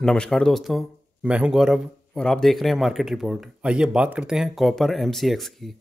नमस्कार दोस्तों, मैं हूँ गौरव और आप देख रहे हैं मार्केट रिपोर्ट। आइए बात करते हैं कॉपर एमसीएक्स की।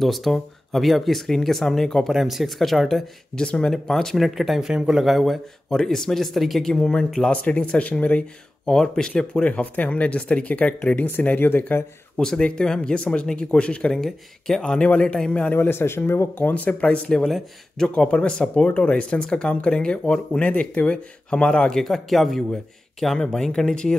दोस्तों, अभी आपकी स्क्रीन के सामने कॉपर एमसीएक्स का चार्ट है, जिसमें मैंने पाँच मिनट के टाइम फ्रेम को लगाया हुआ है और इसमें जिस तरीके की मूवमेंट लास्ट ट्रेडिंग सेशन में रही और पिछले पूरे हफ़्ते हमने जिस तरीके का एक ट्रेडिंग सिनेरियो देखा है, उसे देखते हुए हम ये समझने की कोशिश करेंगे कि आने वाले टाइम में, आने वाले सेशन में वो कौन से प्राइस लेवल हैं जो कॉपर में सपोर्ट और रेजिस्टेंस का काम करेंगे और उन्हें देखते हुए हमारा आगे का क्या व्यू है। क्या हमें बाइंग करनी चाहिए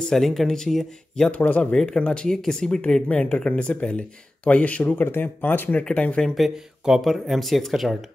सेलिंग करनी चाहिए या थोड़ा सा वेट करना चाहिए किसी भी ट्रेड में एंटर करने से पहले? तो आइए शुरू करते हैं पाँच मिनट के टाइम फ्रेम पर कॉपर एमसीएक्स का चार्ट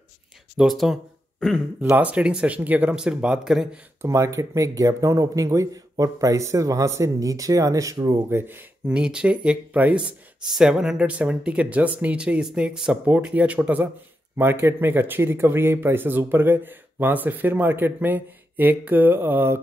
दोस्तों लास्ट ट्रेडिंग सेशन की अगर हम सिर्फ़ बात करें तो मार्केट में एक गैप डाउन ओपनिंग हुई और प्राइसेस वहाँ से नीचे आने शुरू हो गए। नीचे एक प्राइस 770 के जस्ट नीचे इसने एक सपोर्ट लिया छोटा सा। मार्केट में एक अच्छी रिकवरी आई प्राइसेस ऊपर गए। वहाँ से फिर मार्केट में एक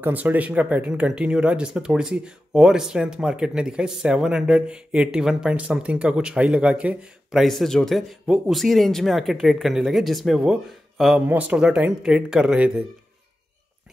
कंसोलिडेशन का पैटर्न कंटिन्यू रहा, जिसमें थोड़ी सी और स्ट्रेंथ मार्केट ने दिखाई। 781 पॉइंट समथिंग का कुछ हाई लगा के प्राइसेस जो थे, वो उसी रेंज में आके ट्रेड करने लगे, जिसमें वो most of the time trade कर रहे थे।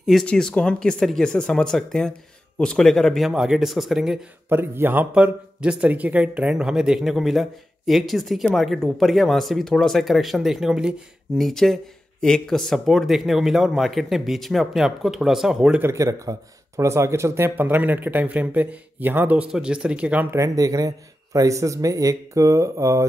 इस चीज़ को हम किस तरीके से समझ सकते हैं, उसको लेकर अभी हम आगे डिस्कस करेंगे। पर यहाँ पर जिस तरीके का ट्रेंड हमें देखने को मिला, एक चीज़ थी कि मार्केट ऊपर गया, वहाँ से भी थोड़ा सा करेक्शन देखने को मिली, नीचे एक सपोर्ट देखने को मिला और मार्केट ने बीच में अपने आप को थोड़ा सा होल्ड करके रखा। थोड़ा सा आगे चलते हैं, पंद्रह मिनट के टाइम फ्रेम पे। यहाँ दोस्तों, जिस तरीके का हम ट्रेंड देख रहे हैं प्राइसेस में एक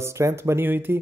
स्ट्रेंथ बनी हुई थी।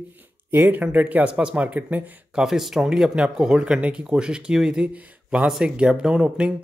800 के आसपास मार्केट ने काफ़ी स्ट्रांगली अपने आप को होल्ड करने की कोशिश की हुई थी। वहाँ से गैप डाउन ओपनिंग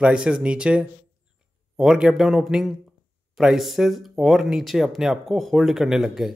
प्राइसेस नीचे और गैप डाउन ओपनिंग प्राइसेस और नीचे अपने आप को होल्ड करने लग गए।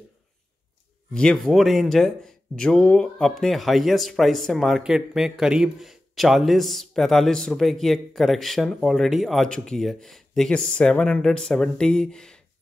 ये वो रेंज है जो अपने हाईएस्ट प्राइस से मार्केट में करीब 40-45 रुपए की एक करेक्शन ऑलरेडी आ चुकी है। देखिए 770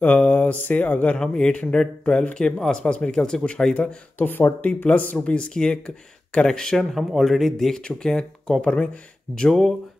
से अगर हम 812 के आसपास मेरे ख्याल से कुछ हाई था तो 40 प्लस रुपीज़ की एक करेक्शन हम ऑलरेडी देख चुके हैं कॉपर में, जो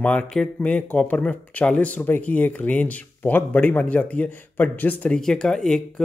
मार्केट में कॉपर में चालीस रुपए की एक रेंज बहुत बड़ी मानी जाती है, पर जिस तरीके का एक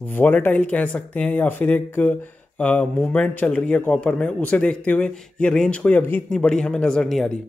वॉलेटाइल कह सकते हैं या फिर एक मूवमेंट चल रही है कॉपर में, उसे देखते हुए ये रेंज कोई अभी इतनी बड़ी हमें नज़र नहीं आ रही।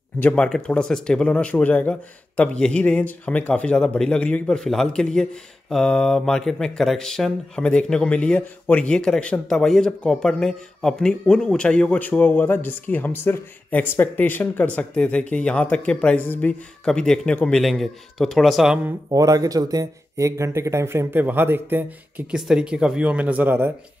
जब मार्केट थोड़ा सा स्टेबल होना शुरू हो जाएगा तब यही रेंज हमें काफ़ी ज़्यादा बड़ी लग रही होगी। पर फ़िलहाल के लिए आ, मार्केट में करेक्शन हमें देखने को मिली है और ये करेक्शन तब आई है जब कॉपर ने अपनी उन ऊंचाइयों को छुआ हुआ था जिसकी हम सिर्फ़ एक्सपेक्टेशन कर सकते थे कि यहाँ तक के प्राइसेस भी कभी देखने को मिलेंगे। तो थोड़ा सा हम और आगे चलते हैं। एक घंटे के टाइम फ्रेम पर वहाँ देखते हैं कि किस तरीके का व्यू हमें नज़र आ रहा है।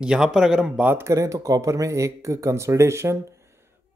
यहाँ पर अगर हम बात करें तो कॉपर में एक कंसल्टेशन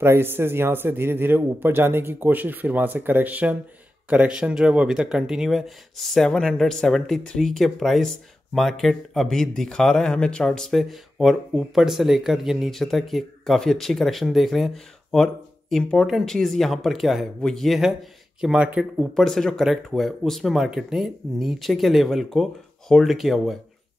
प्राइसेस यहाँ से धीरे धीरे ऊपर जाने की कोशिश, फिर वहाँ से करेक्शन करेक्शन जो है वो अभी तक कंटिन्यू है। 773 के प्राइस मार्केट अभी दिखा रहा है हमें चार्ट्स पे और ऊपर से लेकर ये नीचे तक ये काफ़ी अच्छी करेक्शन देख रहे हैं। और इंपॉर्टेंट चीज़ यहाँ पर क्या है? वो ये है कि मार्केट ऊपर से जो करेक्ट हुआ है, उसमें मार्केट ने नीचे के लेवल को होल्ड किया हुआ है।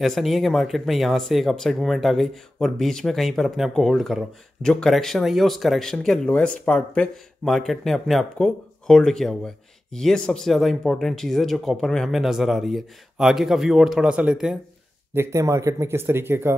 ऐसा नहीं है कि मार्केट में यहाँ से एक अपसाइड मूवमेंट आ गई और बीच में कहीं पर अपने आप को होल्ड कर रहा हूँ। जो करेक्शन आई है, उस करेक्शन के लोएस्ट पार्ट पे मार्केट ने अपने आप को होल्ड किया हुआ है। ये सबसे ज़्यादा इंपॉर्टेंट चीज़ है जो कॉपर में हमें नज़र आ रही है। आगे का व्यू और थोड़ा सा लेते हैं। देखते हैं मार्केट में किस तरीके का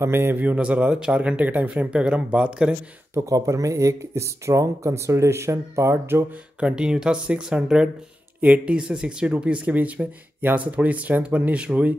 हमें व्यू नज़र आ रहा है। चार घंटे के टाइम फ्रेम पे अगर हम बात करें तो कॉपर में एक स्ट्रॉन्ग कंसल्टेशन पार्ट जो कंटिन्यू था सिक्स हंड्रेड एट्टी से सिक्सटी रुपीज़ के बीच में, यहाँ से थोड़ी स्ट्रेंथ बननी शुरू हुई।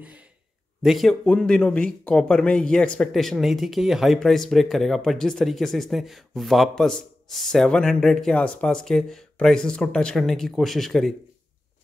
देखिए, उन दिनों भी कॉपर में ये एक्सपेक्टेशन नहीं थी कि ये हाई प्राइस ब्रेक करेगा, पर जिस तरीके से इसने वापस 700 के आसपास के प्राइसेस को टच करने की कोशिश करी,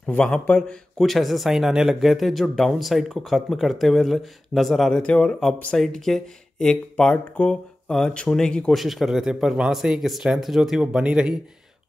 वहाँ पर कुछ ऐसे साइन आने लग गए थे जो डाउन साइड को ख़त्म करते हुए नज़र आ रहे थे और अप साइड के एक पार्ट को छूने की कोशिश कर रहे थे, पर वहाँ से एक स्ट्रेंथ जो थी वो बनी रही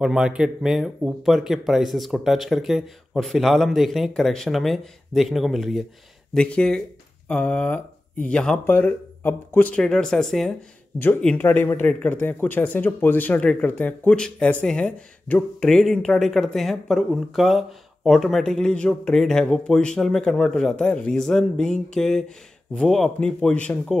और मार्केट में ऊपर के प्राइसेस को टच करके और फ़िलहाल हम देख रहे हैं करेक्शन हमें देखने को मिल रही है। देखिए यहाँ पर अब कुछ ट्रेडर्स ऐसे हैं जो इंट्राडे में ट्रेड करते हैं, कुछ ऐसे हैं जो पोजिशनल ट्रेड करते हैं, कुछ ऐसे हैं जो ट्रेड इंट्राडे करते हैं, पर उनका ऑटोमेटिकली जो ट्रेड है वो पोजिशनल में कन्वर्ट हो जाता है। रीज़न बींग के वो अपनी पोजीशन को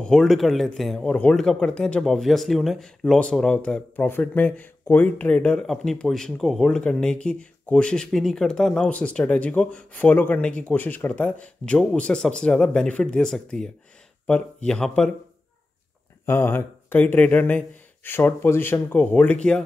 होल्ड कर लेते हैं। और होल्ड कब करते हैं? जब ऑब्वियसली उन्हें लॉस हो रहा होता है। प्रॉफिट में कोई ट्रेडर अपनी पोजीशन को होल्ड करने की कोशिश भी नहीं करता ना उस स्ट्रेटजी को फॉलो करने की कोशिश करता है जो उसे सबसे ज़्यादा बेनिफिट दे सकती है। पर यहाँ पर आ, कई ट्रेडर ने शॉर्ट पोजीशन को होल्ड किया।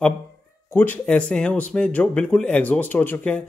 अब कुछ ऐसे हैं उसमें जो बिल्कुल एग्जॉस्ट हो चुके हैं।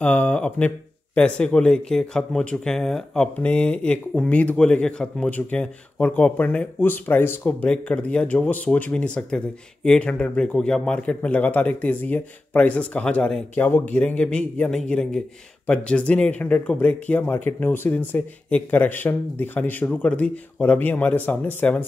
आ, अपने पैसे को लेके ख़त्म हो चुके हैं, अपने एक उम्मीद को लेके ख़त्म हो चुके हैं और कॉपर ने उस प्राइस को ब्रेक कर दिया जो वो सोच भी नहीं सकते थे। 800 ब्रेक हो गया मार्केट में लगातार एक तेज़ी है प्राइसेस कहाँ जा रहे हैं? क्या वो गिरेंगे भी या नहीं गिरेंगे? पर जिस दिन 800 को ब्रेक किया मार्केट ने उसी दिन से एक करेक्शन दिखानी शुरू कर दी और अभी हमारे सामने सेवन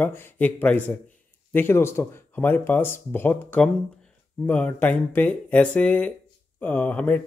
का एक प्राइस है। देखिए दोस्तों, हमारे पास बहुत कम टाइम पे ऐसे हमें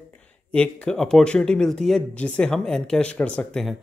एक अपॉर्चुनिटी मिलती है जिसे हम एनकैश कर सकते हैं।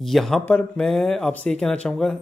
यहाँ पर मैं आपसे ये कहना चाहूँगा,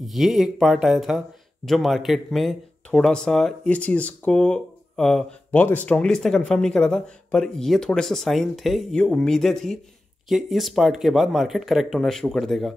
ये एक पार्ट आया था जो मार्केट में थोड़ा सा इस चीज़ को बहुत स्ट्रांगली इसने कंफर्म नहीं करा था, पर ये थोड़े से साइन थे, ये उम्मीदें थी कि इस पार्ट के बाद मार्केट करेक्ट होना शुरू कर देगा।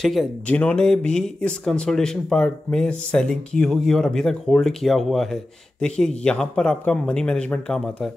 ठीक है, जिन्होंने भी इस कंसोलिडेशन पार्ट में सेलिंग की होगी और अभी तक होल्ड किया हुआ है, देखिए यहाँ पर आपका मनी मैनेजमेंट काम आता है।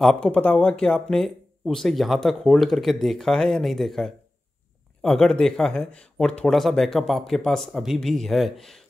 आपको पता होगा कि आपने उसे यहाँ तक होल्ड करके देखा है या नहीं देखा है? अगर देखा है और थोड़ा सा बैकअप आपके पास अभी भी है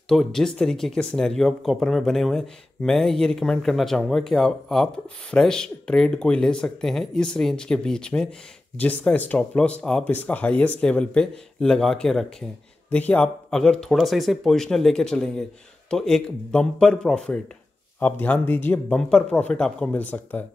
तो जिस तरीके के सिनेरियो आप कॉपर में बने हुए हैं, मैं ये रिकमेंड करना चाहूँगा कि आप आप फ्रेश ट्रेड कोई ले सकते हैं इस रेंज के बीच में, जिसका स्टॉप लॉस आप इसका हाईएस्ट लेवल पे लगा के रखें। देखिए, आप अगर थोड़ा सा इसे पोजिशनल लेके चलेंगे तो एक बम्पर प्रॉफिट आप ध्यान दीजिए बम्पर प्रॉफिट आपको मिल सकता है।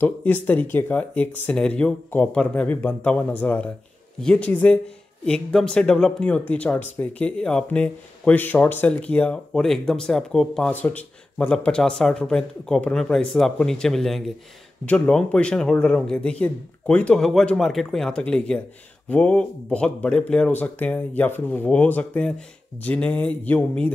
तो इस तरीके का एक सिनेरियो कॉपर में अभी बनता हुआ नज़र आ रहा है। ये चीज़ें एकदम से डेवलप नहीं होती चार्ट्स पे कि आपने कोई शॉर्ट सेल किया और एकदम से आपको पाँच सौ मतलब पचास साठ रुपए कॉपर में प्राइसेस आपको नीचे मिल जाएँगे। जो लॉन्ग पोजीशन होल्डर होंगे, देखिए, कोई तो होगा जो मार्केट को यहाँ तक ले गया वो बहुत बड़े प्लेयर हो सकते हैं या फिर वो हो सकते हैं जिन्हें ये उम्मीद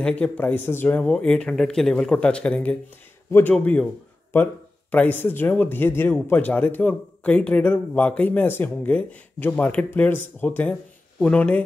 है कि प्राइसेस जो हैं वो 800 के लेवल को टच करेंगे। वो जो भी हो, पर प्राइसेस जो हैं वो धीरे धीरे ऊपर जा रहे थे और कई ट्रेडर वाकई में ऐसे होंगे जो मार्केट प्लेयर्स होते हैं, उन्होंने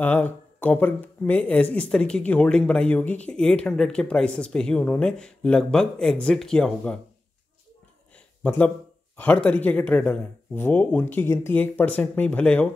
कॉपर में इस तरीके की होल्डिंग बनाई होगी कि 800 के प्राइसेस पे ही उन्होंने लगभग एग्जिट किया होगा। मतलब हर तरीके के ट्रेडर हैं। वो उनकी गिनती एक परसेंट में ही भले हो,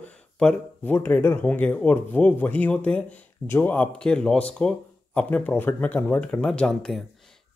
पर वो ट्रेडर होंगे और वो वही होते हैं जो आपके लॉस को अपने प्रॉफिट में कन्वर्ट करना जानते हैं।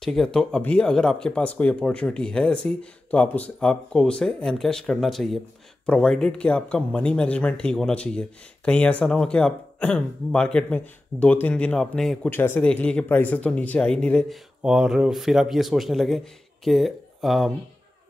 ठीक है? तो अभी अगर आपके पास कोई अपॉर्चुनिटी है ऐसी तो आप उस, आपको उसे एनकैश करना चाहिए। प्रोवाइडेड कि आपका मनी मैनेजमेंट ठीक होना चाहिए। कहीं ऐसा ना हो कि आप मार्केट में दो तीन दिन आपने कुछ ऐसे देख लिए कि प्राइसेस तो नीचे आ ही नहीं रहे और फिर आप ये सोचने लगे कि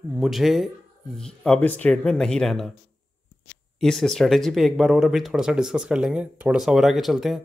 मुझे अब इस ट्रेड में नहीं रहना। इस स्ट्रेटजी पे एक बार और अभी थोड़ा सा डिस्कस कर लेंगे, थोड़ा सा और आगे चलते हैं।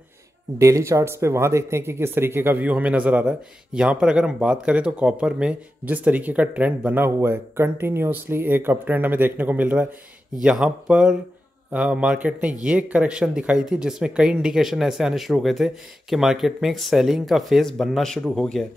डेली चार्ट्स पे वहाँ देखते हैं कि किस तरीके का व्यू हमें नज़र आ रहा है। यहाँ पर अगर हम बात करें तो कॉपर में जिस तरीके का ट्रेंड बना हुआ है कंटिन्यूसली एक अप ट्रेंड हमें देखने को मिल रहा है। यहाँ पर मार्केट ने ये करेक्शन दिखाई थी जिसमें कई इंडिकेशन ऐसे आने शुरू हो गए थे कि मार्केट में एक सेलिंग का फ़ेज़ बनना शुरू हो गया है।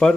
पर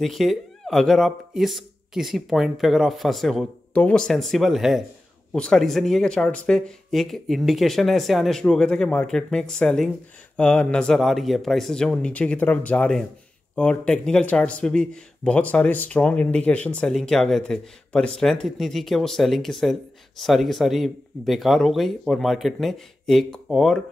देखिए, अगर आप इस किसी पॉइंट पे अगर आप फंसे हो तो वो सेंसिबल है। उसका रीज़न ये है कि चार्ट्स पे एक इंडिकेशन ऐसे आने शुरू हो गए थे कि मार्केट में एक सेलिंग नज़र आ रही है। प्राइसेस जो नीचे की तरफ़ जा रहे हैं। और टेक्निकल चार्ट्स पे भी बहुत सारे स्ट्रॉन्ग इंडिकेशन सेलिंग के आ गए थे। पर स्ट्रेंथ इतनी थी कि वो सेलिंग की सेल सारी की सारी बेकार हो गई और मार्केट ने एक और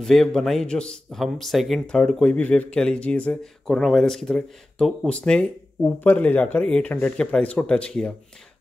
वेव बनाई जो हम सेकंड थर्ड कोई भी वेव कह लीजिए इसे कोरोना वायरस की तरह। तो उसने ऊपर ले जाकर 800 के प्राइस को टच किया।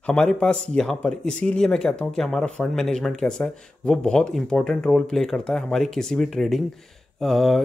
हमारे पास यहाँ पर, इसीलिए मैं कहता हूँ कि हमारा फंड मैनेजमेंट कैसा है, वो बहुत इंपॉर्टेंट रोल प्ले करता है हमारी किसी भी ट्रेडिंग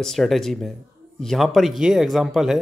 स्ट्रेटजी में। यहाँ पर ये एग्ज़ाम्पल है,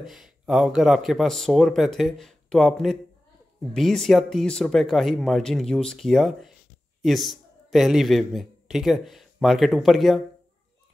अगर आपके पास सौ रुपये थे तो आपने बीस या तीस रुपये का ही मार्जिन यूज़ किया इस पहली वेव में, ठीक है? मार्केट ऊपर गया।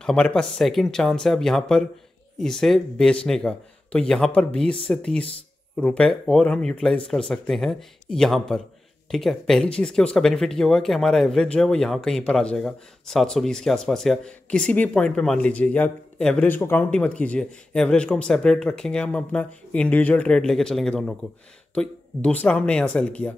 हमारे पास सेकंड चांस है अब यहाँ पर इसे बेचने का। तो यहाँ पर 20 से 30 रुपए और हम यूटिलाइज कर सकते हैं यहाँ पर। ठीक है? पहली चीज़ के उसका बेनिफिट ये होगा कि हमारा एवरेज जो है वो यहाँ कहीं पर आ जाएगा 720 के आसपास या किसी भी पॉइंट पे मान लीजिए या एवरेज को काउंट ही मत कीजिए। एवरेज को हम सेपरेट रखेंगे, हम अपना इंडिविजुअल ट्रेड लेके चलेंगे दोनों को। तो दूसरा हमने यहाँ सेल किया।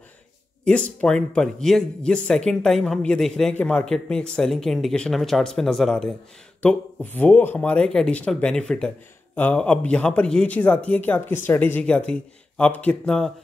इस पॉइंट पर, ये ये सेकेंड टाइम हम ये देख रहे हैं कि मार्केट में एक सेलिंग के इंडिकेशन हमें चार्ट्स पे नज़र आ रहे हैं। तो वो हमारा एक एडिशनल बेनिफिट है। अब यहाँ पर यही चीज़ आती है कि आपकी स्ट्रेटेजी क्या थी? आप कितना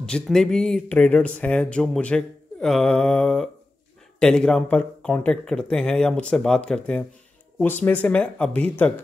जितने भी ट्रेडर्स हैं जो मुझे टेलीग्राम पर कांटेक्ट करते हैं या मुझसे बात करते हैं, उसमें से मैं अभी तक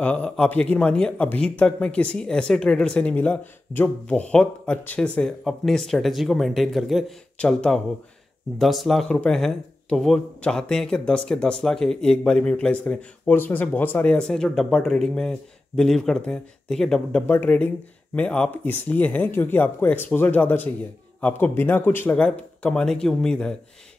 आप यकीन मानिए, अभी तक मैं किसी ऐसे ट्रेडर से नहीं मिला जो बहुत अच्छे से अपनी स्ट्रेटजी को मेंटेन करके चलता हो। दस लाख रुपए हैं तो वो चाहते हैं कि दस के दस लाख एक बारी में यूटिलाइज़ करें। और उसमें से बहुत सारे ऐसे हैं जो डब्बा ट्रेडिंग में बिलीव करते हैं। देखिए डब, डब्बा ट्रेडिंग में आप इसलिए हैं क्योंकि आपको एक्सपोजर ज़्यादा चाहिए। आपको बिना कुछ लगाए कमाने की उम्मीद है।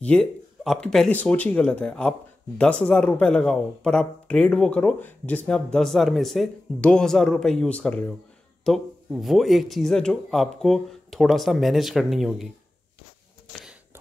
ये आपकी पहली सोच ही गलत है। आप दस हज़ार रुपये लगाओ पर आप ट्रेड वो करो जिसमें आप दस हज़ार में से दो हज़ार रुपये यूज़ कर रहे हो। तो वो एक चीज़ है जो आपको थोड़ा सा मैनेज करनी होगी।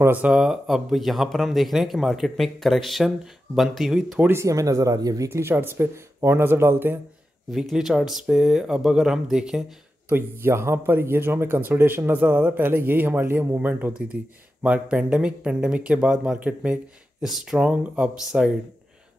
थोड़ा सा अब यहाँ पर हम देख रहे हैं कि मार्केट में करेक्शन बनती हुई थोड़ी सी हमें नज़र आ रही है। वीकली चार्ट्स पे और नज़र डालते हैं। वीकली चार्ट्स पे अब अगर हम देखें तो यहाँ पर ये जो हमें कंसोलिडेशन नज़र आ रहा है पहले यही हमारे लिए मूवमेंट होती थी। मार्क पेंडेमिक पेंडेमिक के बाद मार्केट में एक स्ट्रॉन्ग अपसाइड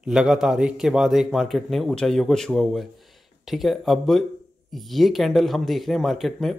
लगातार एक के बाद एक मार्केट ने ऊंचाइयों को छुआ हुआ है। ठीक है, अब ये कैंडल हम देख रहे हैं मार्केट में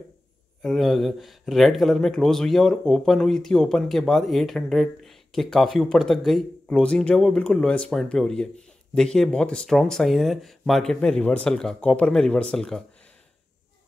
रेड कलर में क्लोज हुई है और ओपन हुई थी ओपन के बाद 800 के काफ़ी ऊपर तक गई। क्लोजिंग जो है वो बिल्कुल लोएस्ट पॉइंट पे हो रही है। देखिए, बहुत स्ट्रॉन्ग साइन है मार्केट में रिवर्सल का कॉपर में रिवर्सल का।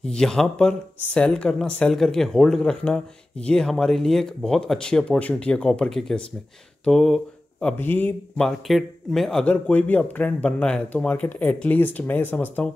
यहाँ पर सेल करना सेल करके होल्ड रखना, ये हमारे लिए एक बहुत अच्छी अपॉर्चुनिटी है कॉपर के केस में। तो अभी मार्केट में अगर कोई भी अप ट्रेंड बनना है तो मार्केट एटलीस्ट मैं समझता हूँ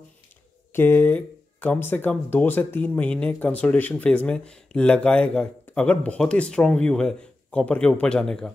कि कम से कम दो से तीन महीने कंसोलिडेशन फ़ेज़ में लगाएगा। अगर बहुत ही स्ट्रॉन्ग व्यू है कॉपर के ऊपर जाने का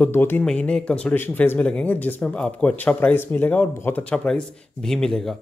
तो दो तीन महीने कंसोलिडेशन फ़ेज़ में लगेंगे, जिसमें आपको अच्छा प्राइस मिलेगा और बहुत अच्छा प्राइस भी मिलेगा।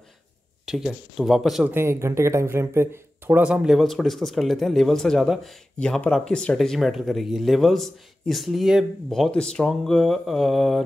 ठीक है तो वापस चलते हैं एक घंटे के टाइम फ्रेम पे। थोड़ा सा हम लेवल्स को डिस्कस कर लेते हैं। लेवल से ज़्यादा यहाँ पर आपकी स्ट्रेटेजी मैटर करेगी। लेवल्स इसलिए बहुत स्ट्रॉन्ग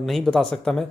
नहीं बता सकता मैं।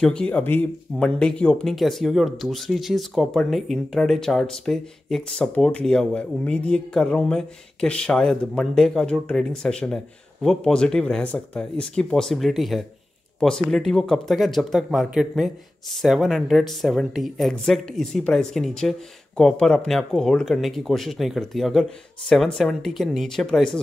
क्योंकि अभी मंडे की ओपनिंग कैसी होगी और दूसरी चीज़ कॉपर ने इंट्राडे चार्ट्स पे एक सपोर्ट लिया हुआ है। उम्मीद ये कर रहा हूँ मैं कि शायद मंडे का जो ट्रेडिंग सेशन है, वो पॉजिटिव रह सकता है। इसकी पॉसिबिलिटी है। पॉसिबिलिटी वो कब तक है? जब तक मार्केट में 770 एग्जैक्ट इसी प्राइस के नीचे कॉपर अपने आप को होल्ड करने की कोशिश नहीं करती। अगर 770 के नीचे प्राइसेस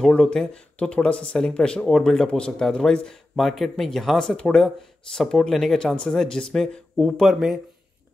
होल्ड होते हैं तो थोड़ा सा सेलिंग प्रेशर और बिल्डअप हो सकता है। अदरवाइज़ मार्केट में यहाँ से थोड़ा सपोर्ट लेने के चांसेस हैं, जिसमें ऊपर में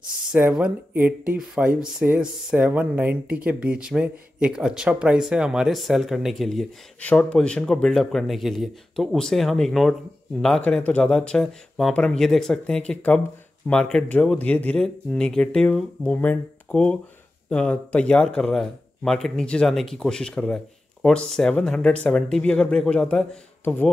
785 से 790 के बीच में एक अच्छा प्राइस है हमारे सेल करने के लिए शॉर्ट पोजीशन को बिल्डअप करने के लिए। तो उसे हम इग्नोर ना करें तो ज़्यादा अच्छा है। वहाँ पर हम ये देख सकते हैं कि कब मार्केट जो है वो धीरे धीरे निगेटिव मूवमेंट को तैयार कर रहा है मार्केट नीचे जाने की कोशिश कर रहा है। और 770 भी अगर ब्रेक हो जाता है तो वो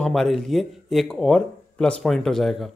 हमारे लिए एक और प्लस पॉइंट हो जाएगा।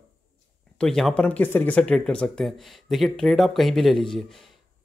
तो यहाँ पर हम किस तरीके से ट्रेड कर सकते हैं? देखिए ट्रेड आप कहीं भी ले लीजिए।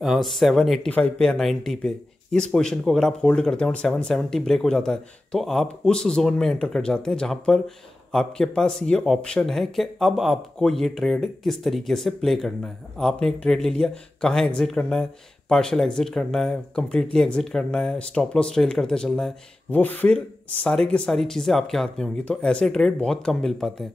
सेवन एट्टी फाइव पे या नाइन्टी पे, इस पोजीशन को अगर आप होल्ड करते हैं और सेवन सेवेंटी ब्रेक हो जाता है तो आप उस जोन में एंटर कर जाते हैं जहाँ पर आपके पास ये ऑप्शन है कि अब आपको ये ट्रेड किस तरीके से प्ले करना है। आपने एक ट्रेड ले लिया, कहाँ एग्जिट करना है? पार्शल एग्जिट करना है कम्प्लीटली एग्जिट करना है स्टॉप लॉस ट्रेल करते चलना है वो फिर सारे की सारी चीज़ें आपके हाथ में होंगी। तो ऐसे ट्रेड बहुत कम मिल पाते हैं।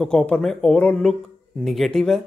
तो कॉपर में ओवरऑल लुक निगेटिव है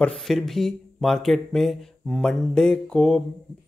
पर फिर भी मार्केट में मंडे को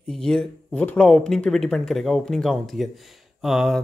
ये वो थोड़ा ओपनिंग पे भी डिपेंड करेगा ओपनिंग कहाँ होती है? आ,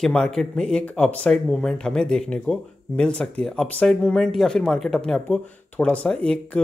कि मार्केट में एक अपसाइड मूवमेंट हमें देखने को मिल सकती है। अपसाइड मूवमेंट या फिर मार्केट अपने आप को थोड़ा सा एक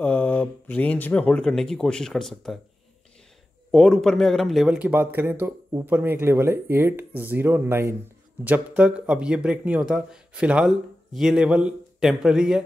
आ, रेंज में होल्ड करने की कोशिश कर सकता है। और ऊपर में अगर हम लेवल की बात करें तो ऊपर में एक लेवल है एट ज़ीरो नाइन जब तक अब ये ब्रेक नहीं होता, फ़िलहाल ये लेवल टेम्प्ररी है।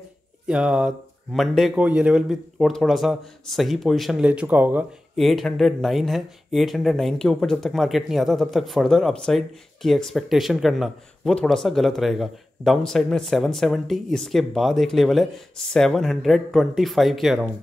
मंडे को ये लेवल भी और थोड़ा सा सही पोजीशन ले चुका होगा। 809 है। 809 के ऊपर जब तक मार्केट नहीं आता, तब तक फर्दर अपसाइड की एक्सपेक्टेशन करना, वो थोड़ा सा गलत रहेगा। डाउन साइड में 770 इसके बाद एक लेवल है 725 के अराउंड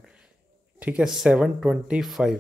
ठीक है 725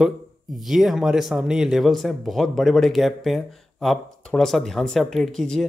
तो ये हमारे सामने ये लेवल्स हैं, बहुत बड़े बड़े गैप पे हैं। आप थोड़ा सा ध्यान से आप ट्रेड कीजिए।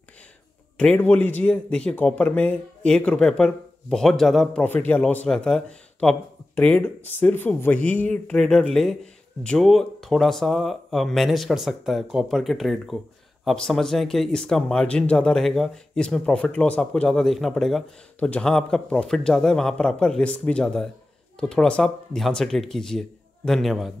ट्रेड वो लीजिए, देखिए कॉपर में एक रुपये पर बहुत ज़्यादा प्रॉफिट या लॉस रहता है। तो आप ट्रेड सिर्फ़ वही ट्रेडर ले जो थोड़ा सा मैनेज कर सकता है कॉपर के ट्रेड को। आप समझ रहे हैं कि इसका मार्जिन ज़्यादा रहेगा, इसमें प्रॉफिट लॉस आपको ज़्यादा देखना पड़ेगा। तो जहाँ आपका प्रॉफिट ज़्यादा है, वहाँ पर आपका रिस्क भी ज़्यादा है। तो थोड़ा सा आप ध्यान से ट्रेड कीजिए। धन्यवाद।